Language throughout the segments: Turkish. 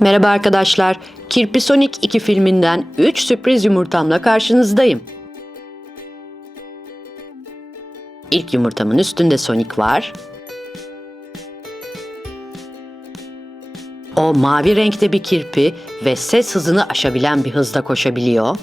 Merhaba arkadaşlar. Kirpi Sonic 2 filminden 3 sürpriz yumurtamla karşınızdayım. İlk yumurtamın üstünde Sonic var. O mavi renkte bir kirpi ve ses hızını aşabilen bir hızda koşabiliyor.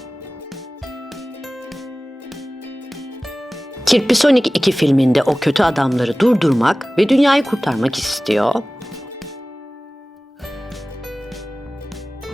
Kirpi Sonic 2 filminde o kötü adamları durdurmak ve dünyayı kurtarmak istiyor.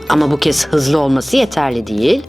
Ama bu kez hızlı olması yeterli değil.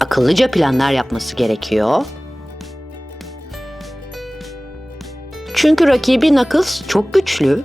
Akıllıca planlar yapması gerekiyor. Çünkü rakibi Knuckles çok güçlü.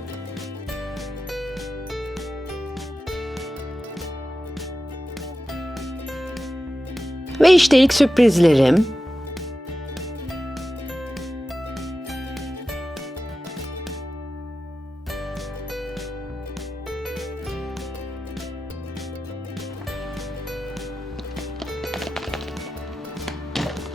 Ve işte ilk sürprizlerim.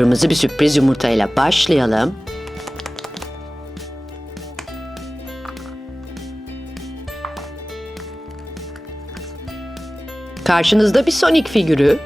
Kırmızı bir sürpriz yumurtayla başlayalım. Karşınızda bir Sonic figürü.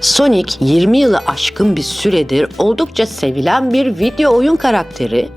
Sonic 20 yılı aşkın bir süredir oldukça sevilen bir video oyun karakteri.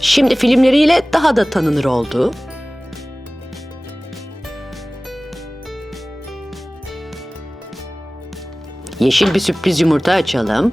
Şimdi filmleriyle daha da tanınır oldu. Yeşil bir sürpriz yumurta açalım.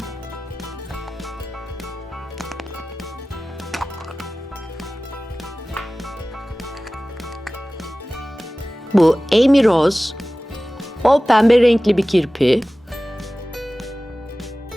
Bu Amy Rose. O pembe renkli bir kirpi.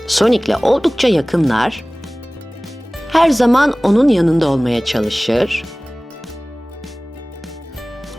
Sonic'le oldukça yakınlar. Her zaman onun yanında olmaya çalışır.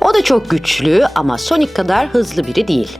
O da çok güçlü ama Sonic kadar hızlı biri değil.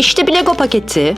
İşte bir Lego paketi.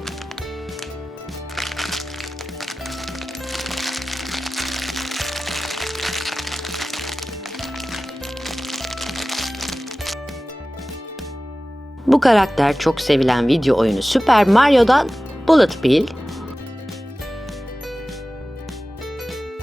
Bu karakter çok sevilen video oyunu Super Mario'dan Bullet Bill.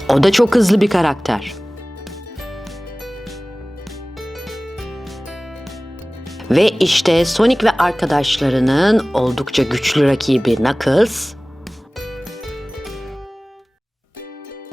O da çok hızlı bir karakter. Ve işte Sonic ve arkadaşlarının oldukça güçlü rakibi Knuckles.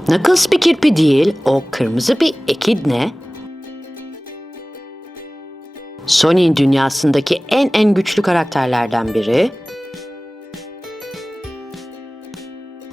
Knuckles bir kirpi değil, o kırmızı bir ekidne. Sonic'in dünyasındaki en en güçlü karakterlerden biri.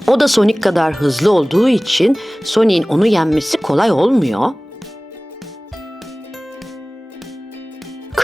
O da Sonic kadar hızlı olduğu için Sonic'in onu yenmesi kolay olmuyor.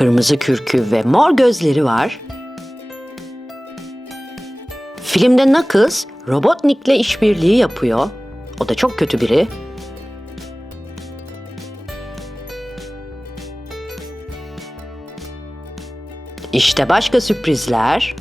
Kırmızı kürkü ve mor gözleri var. Filmde Knuckles Robotnik'le işbirliği yapıyor. O da çok kötü biri. İşte başka sürprizler.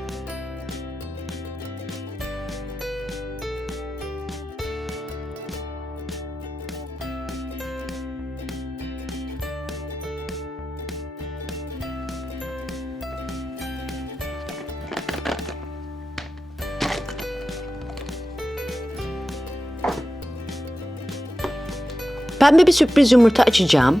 Pembe bir sürpriz yumurta açacağım.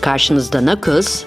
Karşınızda Knuckles.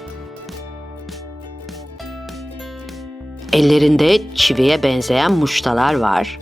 Ellerinde çiviye benzeyen muştalar var.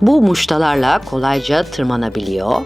Bu muştalarla kolayca tırmanabiliyor.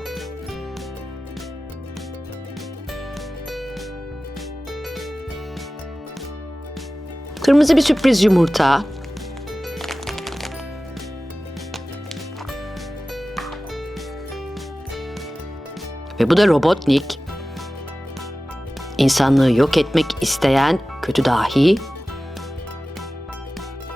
Kırmızı bir sürpriz yumurta. Ve bu da Robotnik. İnsanlığı yok etmek isteyen kötü dahi.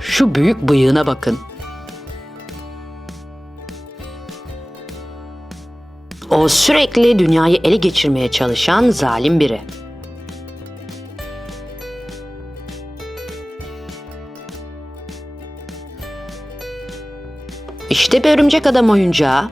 Şu büyük bıyığına bakın. O sürekli dünyayı ele geçirmeye çalışan zalim biri. İşte bir örümcek adam oyuncağı.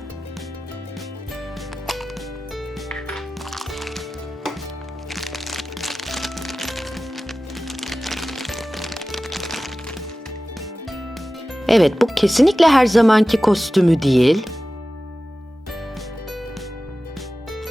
Evet, bu kesinlikle her zamanki kostümü değil.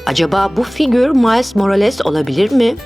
Acaba bu figür Miles Morales olabilir mi?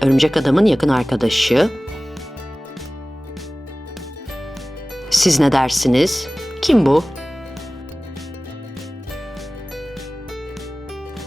Örümcek Adam'ın yakın arkadaşı. Siz ne dersiniz? Kim bu?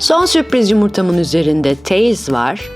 Son sürpriz yumurtamın üzerinde Tails var.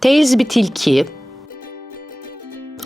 Tails bir tilki.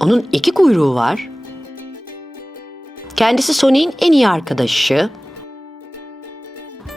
Onun iki kuyruğu var. Kendisi Sonic'in en iyi arkadaşı.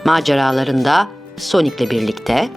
Maceralarında Sonic'le birlikte.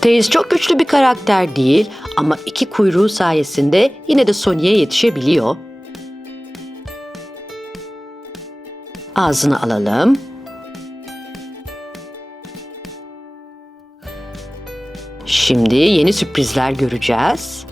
Tails çok güçlü bir karakter değil ama iki kuyruğu sayesinde yine de Sonic'e yetişebiliyor. Ağzını alalım. Şimdi yeni sürprizler göreceğiz.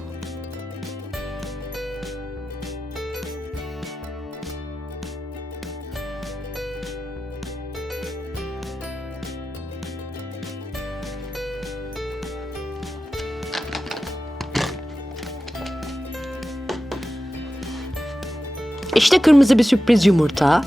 İşte kırmızı bir sürpriz yumurta.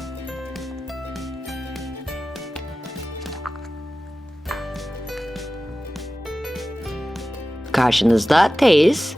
Karşınızda Tails.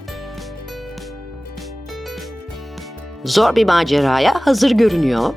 Zor bir maceraya hazır görünüyor.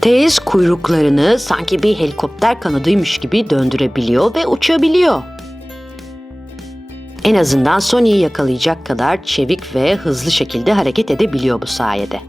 Tails kuyruklarını sanki bir helikopter kanadıymış gibi döndürebiliyor ve uçabiliyor. En azından Sony'yi yakalayacak kadar çevik ve hızlı şekilde hareket edebiliyor bu sayede.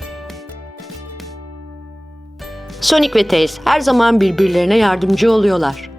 Sonic ve Tails her zaman birbirlerine yardımcı oluyorlar.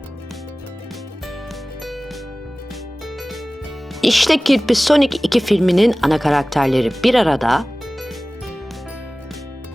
İşte Kirpi Sonic 2 filminin ana karakterleri bir arada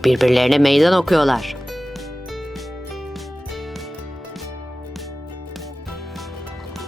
birbirlerine meydan okuyorlar.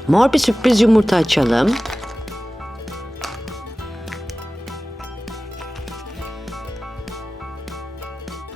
Mor bir sürpriz yumurta açalım.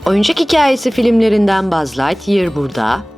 Oyuncak hikayesi filmlerinden Buzz Lightyear burada.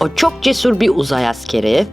O çok cesur bir uzay askeri.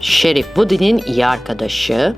Şerif Woody'nin iyi arkadaşı.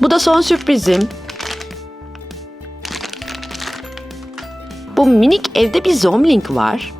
Bu da son sürprizim. Bu minik evde bir zomlink var.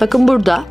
Bakın burada.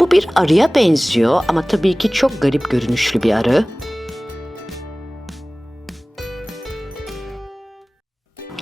Bu bir arıya benziyor ama tabii ki çok garip görünüşlü bir arı.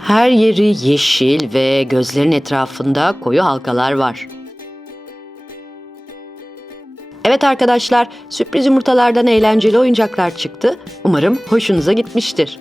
Her yeri yeşil ve gözlerin etrafında koyu halkalar var. Evet arkadaşlar, sürpriz yumurtalardan eğlenceli oyuncaklar çıktı. Umarım hoşunuza gitmiştir.